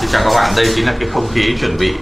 Xin chào các bạn, đây chính là cái không khí chuẩn bị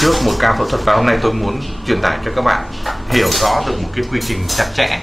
trước một ca phẫu thuật và hôm nay tôi muốn truyền tải cho các bạn hiểu rõ được một cái quy trình chặt chẽ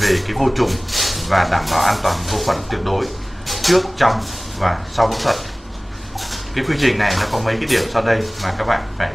về cái vô trùng và đảm bảo an toàn vô khuẩn tuyệt đối trước, trong và sau phẫu thuật. Cái quy trình này nó có mấy cái điểm sau đây mà các bạn phải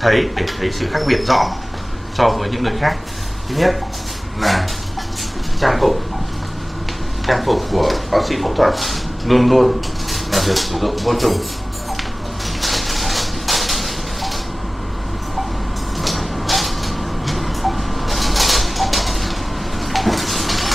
thấy để thấy sự khác biệt rõ so với những người khác. Thứ nhất là trang phục trang phục của bác sĩ phẫu thuật luôn luôn là được sử dụng vô trùng.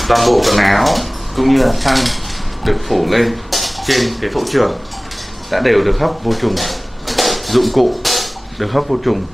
Toàn bộ quần áo cũng như là xăng được phủ lên trên cái phẫu trường đã đều được hấp vô trùng. Dụng cụ được hấp vô trùng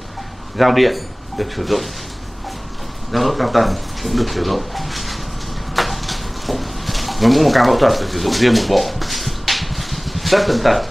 dao điện được sử dụng dao đốt cao tần cũng được sử dụng. Với mỗi một ca phẫu thuật được sử dụng riêng một bộ rất tần tật.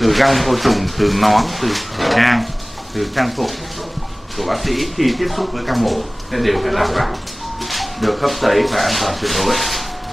Từ găng vô trùng, từ nón, từ khẩu trang từ trang phục của bác sĩ khi tiếp xúc với ca mổ nên đều phải đảm bảo được hấp sấy và an toàn tuyệt đối.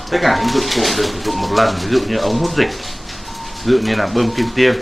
Tất cả những dụng cụ được sử dụng một lần, ví dụ như ống hút dịch, ví dụ như là bơm kim tiêm.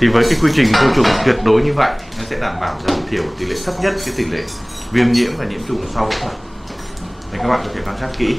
Thì với cái quy trình vô trùng tuyệt đối như vậy sẽ đảm bảo giảm thiểu tỷ lệ thấp nhất cái tỷ lệ viêm nhiễm và nhiễm trùng sau phẫu thuật. Thì các bạn có thể quan sát kỹ.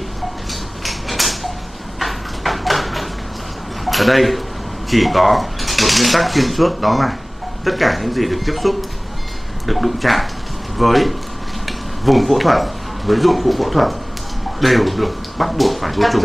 Ở đây chỉ có một nguyên tắc xuyên suốt đó là tất cả những gì được tiếp xúc được đụng chạm với vùng phẫu thuật với dụng cụ phẫu thuật đều được bắt buộc phải vô trùng.